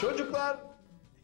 Çocuklar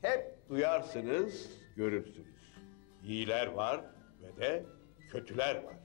hep duyarsınız, görürsünüz. İyiler var ve de kötüler var.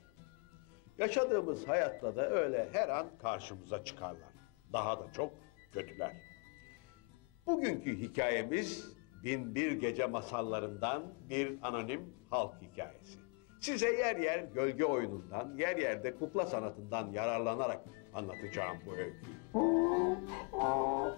Yaşadığımız hayatta da öyle her an karşımıza çıkarlar. Daha da çok kötüler. Bugünkü hikayemiz Binbir Gece masallarından bir anonim halk hikayesi. Size yer yer gölge oyunundan, yer yerde kukla sanatından yararlanarak anlatacağım bu öyküyü.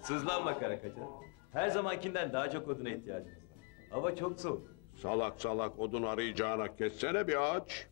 Sızlanma Karakaca. Her zamankinden daha çok oduna ihtiyacımız var. Hava çok soğuk. Salak salak odun arayacağına kessene bir ağaç.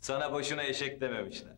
Sana boşuna eşek dememişler.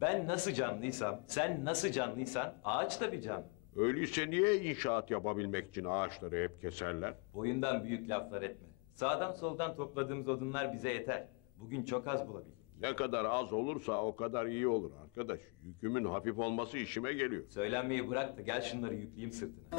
Ben nasıl canlıysam, sen nasıl canlıysan ağaç da bir canlı. Öyleyse niye inşaat yapabilmek için ağaçları hep keserler? Boyundan büyük laflar etme. Sağdan soldan topladığımız odunlar bize yeter. Bugün çok az bulabildik. Ne kadar az olursa o kadar iyi olur arkadaş. Yükümün hafif olması işime geliyor. Söylenmeyi bırak da gel şunları yükleyeyim sırtına.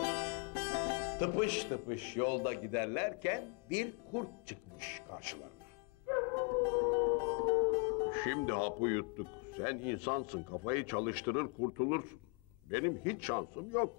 Tıpış tıpış yolda giderlerken bir kurt çıkmış karşılarına. Şimdi hapı yuttuk. Sen insansın, kafayı çalıştırır kurtulursun. Benim hiç şansım yok.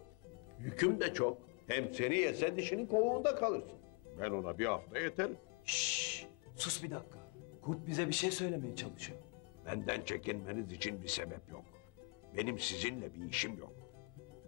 Yüküm de çok. Hem seni yese dişinin kovuğunda kalırsın. Ben ona bir hafta yeterim. Şşş, sus bir dakika. Kurt bize bir şey söylemeye çalışıyor. Benden çekinmeniz için bir sebep yok. Benim sizinle bir işim yok.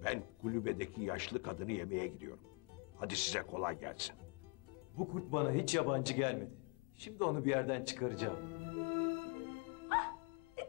Ben kulübedeki yaşlı kadını yemeğe gidiyorum. Hadi size kolay gelsin. Bu kurt bana hiç yabancı gelmedi. Şimdi onu bir yerden çıkaracağım.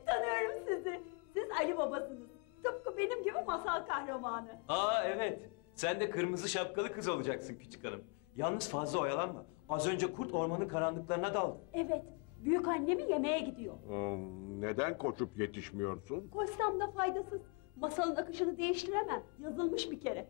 Tanıyorum sizi. Siz Ali babasınız. Tıpkı benim gibi masal kahramanı. Aa evet. Sen de kırmızı şapkalı kız olacaksın küçük hanım. Yalnız fazla oyalanma. Az önce kurt ormanın karanlıklarına daldı. Evet, büyük annemi yemeğe gidiyor. Hmm, neden koşup yetişmiyorsun? Koşsam da faydasız. Masalın akışını değiştiremem. Yazılmış bir kere.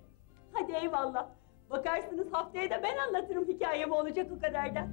Hadi eyvallah. Bakarsınız haftaya da ben anlatırım hikayemi olacak o kadar da.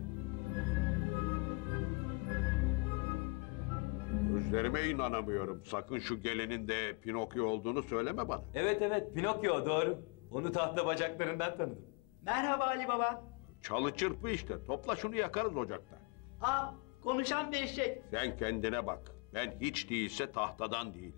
Gözlerime inanamıyorum. Sakın şu gelenin de Pinokyo olduğunu söyleme bana. Evet evet Pinokyo doğru. Onu tahta bacaklarından tanıdım. Merhaba Ali Baba. Çalı çırpı işte. Topla şunu yakarız ocakta. Aa, konuşan bir eşek. Sen kendine bak. Ben hiç değilse tahtadan değilim.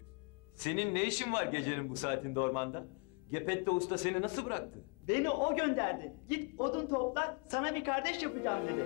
Senin ne işin var gecenin bu saatinde ormanda? Gepetto Usta seni nasıl bıraktı? Beni o gönderdi. Git odun topla, sana bir kardeş yapacağım dedi.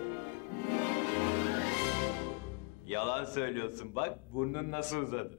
Yalan söylüyorsun bak burnun nasıl uzadı.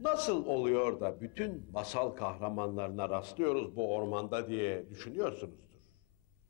Nasıl oluyor da bütün masal kahramanlarına rastlıyoruz bu ormanda diye düşünüyorsunuzdur.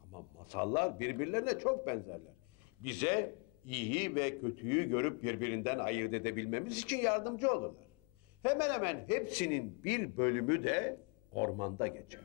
Ama masallar birbirlerine çok benzerler. Bize iyi ve kötüyü görüp birbirinden ayırt edebilmemiz için yardımcı olurlar. Hemen hemen hepsinin bir bölümü de ormanda geçer.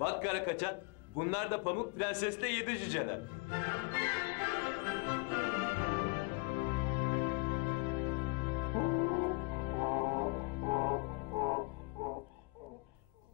Bak kara kaçan bunlar da Pamuk Prenses'le yedi cüceler.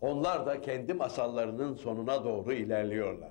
Onlar da kendi masallarının sonuna doğru ilerliyorlar.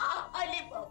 Ah Ali Baba,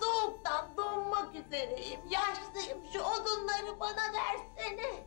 soğuktan donmak üzereyim. Odunları bana versene.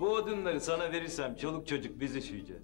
Bu odunları sana verirsem çoluk çocuk biz üşüyeceğiz.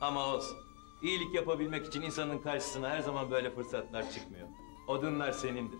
Ama olsun. İyilik yapabilmek için insanın karşısına her zaman böyle fırsatlar çıkmıyor. Odunlar senindir.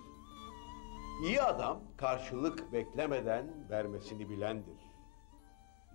İyi adam karşılık beklemeden vermesini bilendir.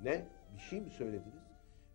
Ne? Bir şey mi söylediniz?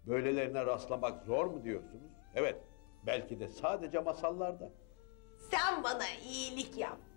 Böylelerine rastlamak zor mu diyorsunuz? Evet, belki de sadece masallarda. Sen bana iyilik yaptın.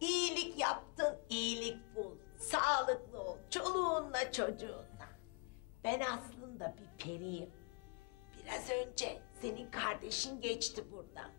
İyilik yaptın, iyilik bul. Sağlıklı ol, çoluğunla çocuğunla. Ben aslında bir periyim. Biraz önce senin kardeşin geçti buradan.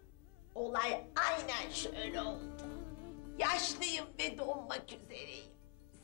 Olay aynen şöyle oldu. Yaşlıyım ve donmak üzereyim.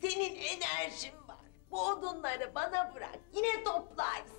Senin enerjin var. Bu odunları bana bırak, yine toplarsın.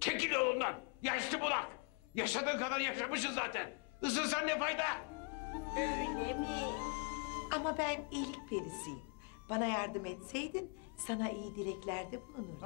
Çekil yolundan. Yaşlı bulak. Yaşadığın kadar yaşamışsın zaten. Isırsan ne fayda? Öyle mi? Ama ben iyilik perisiyim. Bana yardım etseydin sana iyi dileklerde bulunurdum.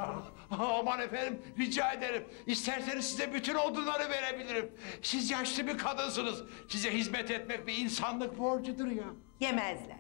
Ah, aman efendim rica ederim. İsterseniz size bütün odunları verebilirim. Siz yaşlı bir kadınsınız. Size hizmet etmek bir insanlık borcudur ya. Yemezler.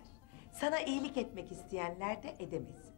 Sana iyilik etmek isteyenler de edemesin.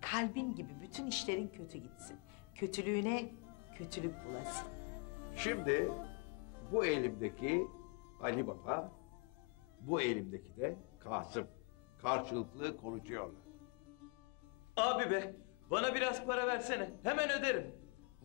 Kalbin gibi bütün işlerin kötü gitsin. Kötülüğüne kötülük bulasın. Şimdi bu elimdeki Ali Baba, bu elimdeki de Kasım. Karşılıklı konuşuyorlar. Abi be, bana biraz para versene. Hemen öderim.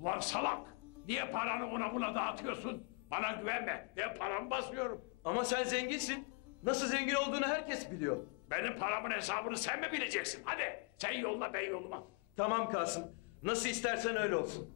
Ulan salak! Niye paranı ona buna dağıtıyorsun? Bana güvenme. Ben paramı basıyorum. Ama sen zenginsin. Nasıl zengin olduğunu herkes biliyor. Benim paramın hesabını sen mi bileceksin? Hadi sen yolla ben yoluma. Tamam Kasım. Nasıl istersen öyle olsun.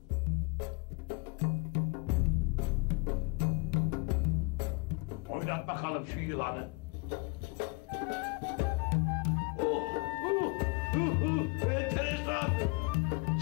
Oynat bakalım şu yılanı.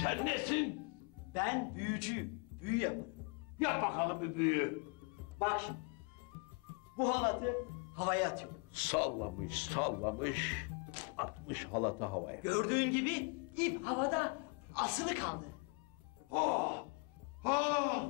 Sen nesin? Ben büyücüyüm. Büyü yaparım. Yap bakalım bir büyü. Bak şimdi. Bu halatı havaya atıyorum. Sallamış, sallamış, atmış halatı havaya. Gördüğün gibi ip havada asılı kaldı. Oh, oh,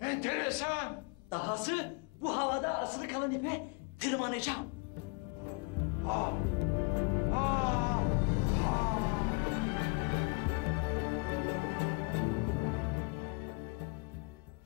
enteresan. Dahası bu havada asılı kalan ipe tırmanacağım. Ah, ah,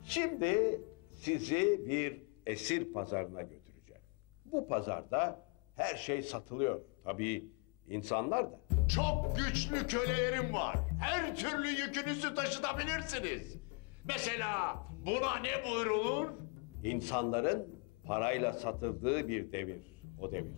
Şimdi sizi bir esir pazarına götüreceğim. Bu pazarda her şey satılıyor. Tabii insanlar da. Çok güçlü kölelerim var. Her türlü yükünüzü taşıtabilirsiniz. Mesela buna ne buyrulur? İnsanların parayla satıldığı bir devir, o devir.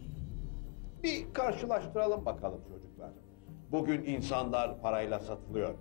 Bir karşılaştıralım bakalım çocuklar. Bugün insanlar parayla satılıyor.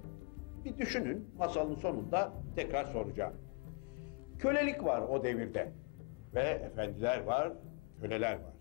Bir düşünün, masalın sonunda tekrar soracağım. Kölelik var o devirde. Ve efendiler var, köleler var.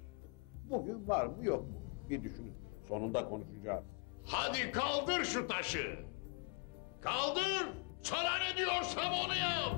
Bugün var mı yok mu? Bir düşünün. Sonunda konuşacağız. Hadi kaldır şu taşı. Kaldır. Sana ne diyorsam onu yap.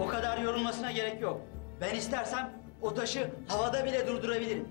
O kadar yorulmasına gerek yok. Ben istersem o taşı havada bile durdurabilirim.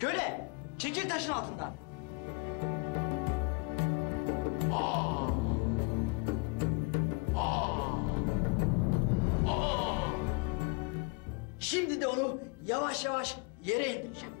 Köle, çekil taşın altından. Aa. Aa. Aa. Şimdi de onu yavaş yavaş yere indireceğim.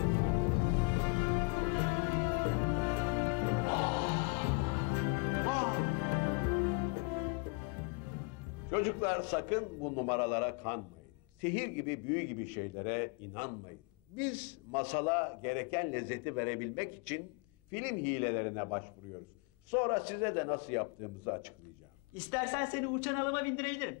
Çocuklar sakın bu numaralara kanmayın. Sihir gibi, büyü gibi şeylere inanmayın. Biz masala gereken lezzeti verebilmek için film hilelerine başvuruyoruz. Sonra size de nasıl yaptığımızı açıklayacağım. İstersen seni uçan alıma bindirebilirim.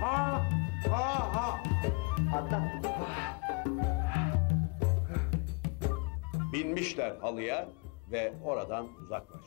Ha, ha, ha. Hatta Binmişler halıya ve oradan uzaklaşmışlar.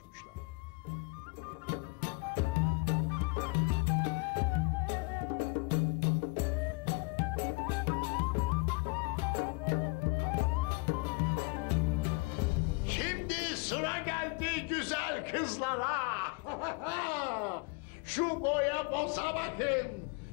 Güzel kızlara. Şu boya boza bakın.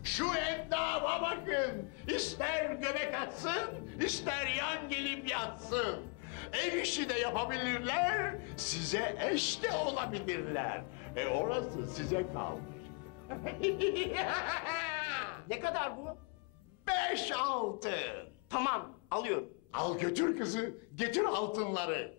Şu endama bakın. İster göbek atsın, ister yan gelip yatsın. Ev işi de yapabilirler, size eş de olabilirler. E orası size kalmış. ne kadar bu? Beş altın. Tamam, alıyorum. Al götür kızı, getir altınları.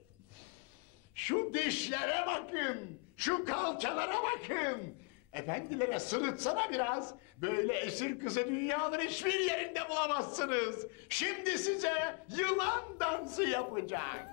Şu dişlere bakın, şu kalçalara bakın. Efendilere sırıtsana biraz. Böyle esir kızı dünyanın hiçbir yerinde bulamazsınız. Şimdi size yılan dansı yapacak.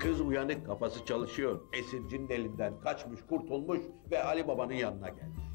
Kız uyanık kafası çalışıyor. Esircinin elinden kaçmış, kurtulmuş ve Ali Baba'nın yanına gelmiş.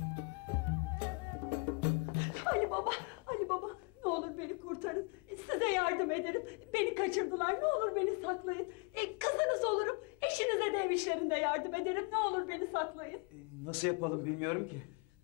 Ali Baba, Ali Baba ne olur beni kurtarın. Size yardım ederim. Beni kaçırdılar ne olur beni saklayın. E, kızınız olurum. Eşinize de ev işlerinde yardım ederim. Ne olur beni saklayın. Ee, Nasıl yapalım bilmiyorum ki.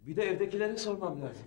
Bir de evdekilere sormam lazım.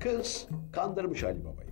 Kız kandırmış Ali Baba'yı.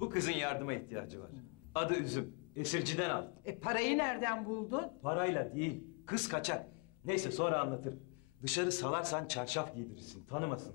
Bu kızın yardıma ihtiyacı var. Adı Üzüm. Esirciden al. E parayı nereden buldun? Parayla değil, kız kaçar. Neyse sonra anlatırım. Dışarı salarsan çarşaf giydirirsin, tanımasınlar.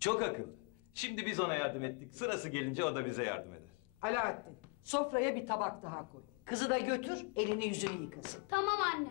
Çok akıllı. Şimdi biz ona yardım ettik. Sırası gelince o da bize yardım eder. Alaaddin, sofraya bir tabak daha koy. Kızı da götür, elini yüzünü yıkasın. Tamam anne.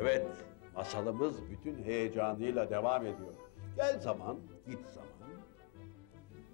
Evet, masalımız bütün heyecanıyla devam ediyor. Gel zaman, git zaman.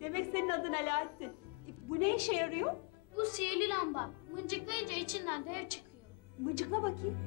Demek senin adın Alaaddin. E, bu ne işe yarıyor? Bu sihirli lamba. Mıncıklayınca içinden dev çıkıyor. Mıcıkla bakayım.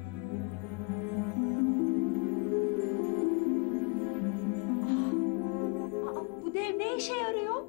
Ne işe yarıyor?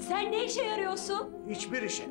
Sen ne işe yarıyorsun? Hiçbir işe.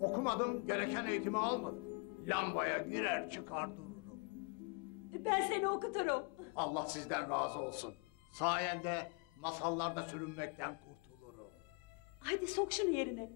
Okumadım, gereken eğitimi almadım. Lambaya girer çıkar dururum. Ben seni okuturum. Allah sizden razı olsun. Sayende masallarda sürünmekten kurtulurum. Hadi sok şunu yerine.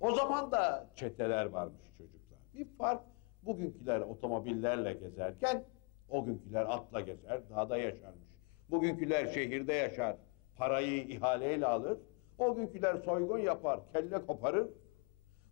O zaman da çeteler varmış çocuklar. Bir fark bugünküler otomobillerle gezerken o günküler atla gezer, dağda yaşarmış. Bugünküler şehirde yaşar, parayı ihaleyle alır. O günküler soygun yapar, kelle koparır.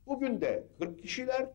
Bugün de 40 kişiler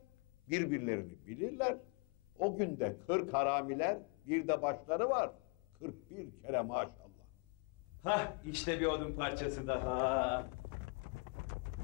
birbirlerini bilirler. O günde 40 haramiler, bir de başları var. 41 kere maşallah. Hah işte bir odun parçası daha.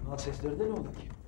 Lan sesleri de ne oldu ki?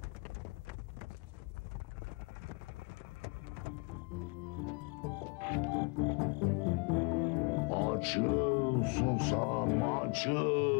Açıl susam açıl.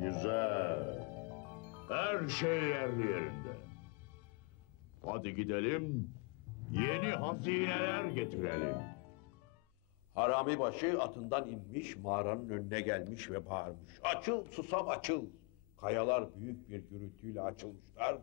Güzel. Her şey yerli yerinde. Hadi gidelim. Yeni hazineler getirelim. Harami başı atından inmiş, mağaranın önüne gelmiş ve bağırmış. Açıl susam açıl. Kayalar büyük bir gürültüyle açılmışlar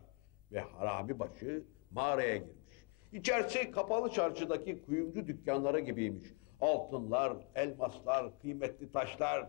ve harami başı mağaraya girmiş. İçerisi kapalı çarşıdaki kuyumcu dükkanları gibiymiş. Altınlar, elmaslar, kıymetli taşlar.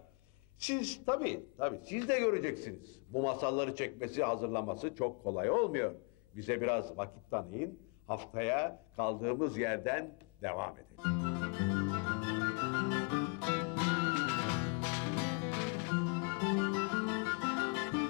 Siz tabii, tabii siz de göreceksiniz. Bu masalları çekmesi, hazırlaması çok kolay olmuyor. Bize biraz vakit tanıyın. Haftaya kaldığımız yerden devam edelim.